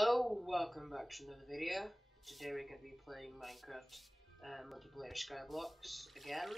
Hello, welcome back to another video. Today we're going to be playing Minecraft uh, multiplayer Skyblocks again.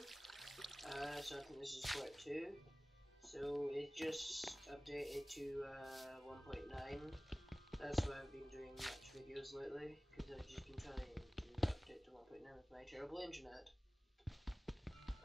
Uh, so I think this is part 2. So it just updated to uh, 1.9. That's why I've been doing much videos lately, because I've just been trying to update to 1.9 with my terrible internet.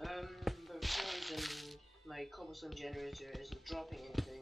Um, but for some reason my cobblestone generator isn't dropping anything,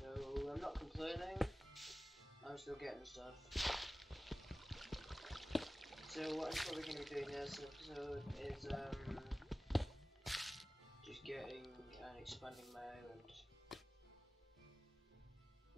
So I'm not complaining. I'm still getting stuff. So what I'm probably going to be doing this episode is um, just getting and expanding my island.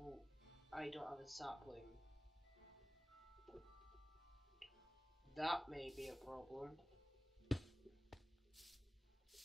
Ooh, I don't have a sapling. That may be a problem.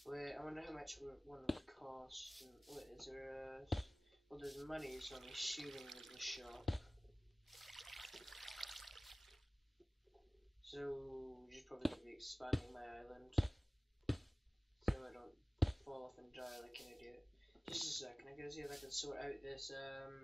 Wait, I wonder how much one would cost. Wait, is there a well, there's money, so I'm assuming there's a shop. So, just probably be expanding my island. So I don't fall off and die like an idiot. Just a second, I gotta see if I can sort out this, um,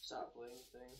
sapling thing.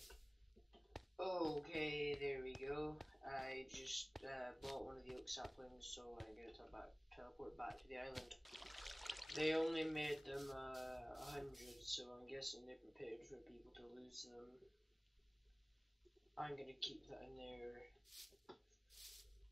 Okay, there we go. I just uh, bought one of the oak saplings, so I get to teleport back to the island. They only made them uh, a uh, hundred, so I'm guessing they prepared for people to lose them. I'm gonna keep that in there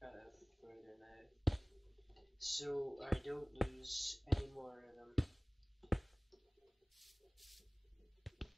uh, further now, so I don't lose any more of them.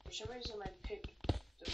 For some reason, I picked the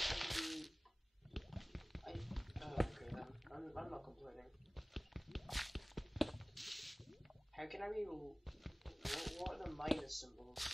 I. Oh, okay then. I'm I'm not complaining. How can I be? What, are the minus symbols?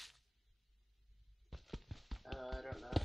Uh, I don't know.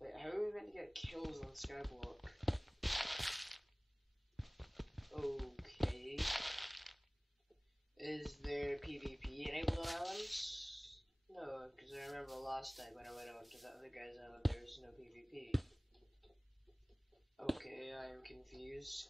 Wait, how are we meant to get kills on Skyblock? Okay. Is there PvP enabled on islands? No, because I remember last time when I went out to the other guy's island, there was no PvP. Okay, I am confused.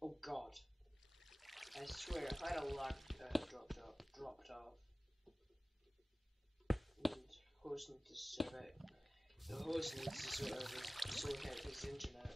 Oh god. I swear, if I had a lot uh, dropped off, dropped off, and host needs to sort out, the host needs to sort his, sort out his internet.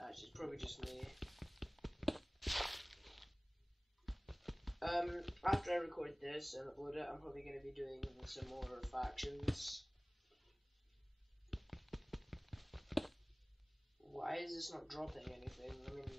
Actually, it's probably just me. Um, after I record this and upload it, I'm probably going to be doing some more factions. Why is this not dropping anything? I mean,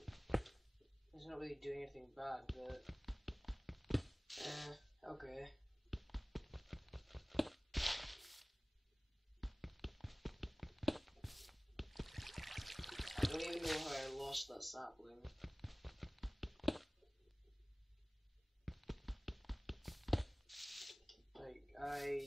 not really doing anything bad, but... Uh, okay. I don't even know how I lost that sapling. Like, I...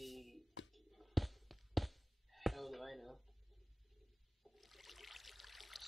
How do I know?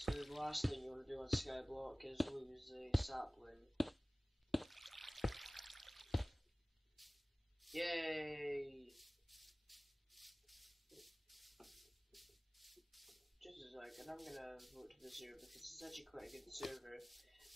So the last thing you want to do on Skyblock is lose a sapling. Yay! Just a second, I'm gonna vote to the server because it's actually quite a good server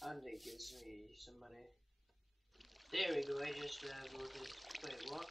and it gives me some money. There we go, I just uh, voted. Wait, what?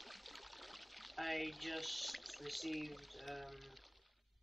I just received um,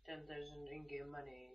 10,000 in-game money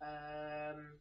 um.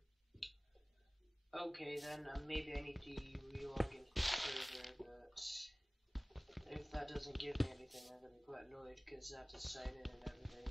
Okay then, uh, maybe I need to relog into the server, but if that doesn't give me anything, I'm gonna be quite annoyed because I have to sign in and everything.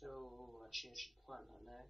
So, actually I should plant that.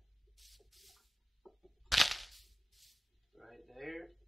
Right there.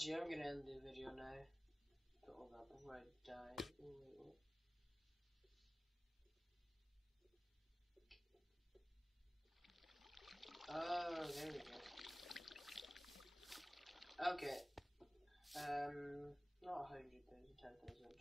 I'm gonna end the video now. Put all that before I die. Ooh, Oh, there we go. Okay. Um, not a hundred thousand, ten thousand.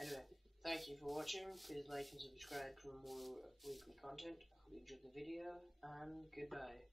Anyway, thank you for watching. Please like and subscribe for more weekly content. I hope you enjoyed the video, and goodbye.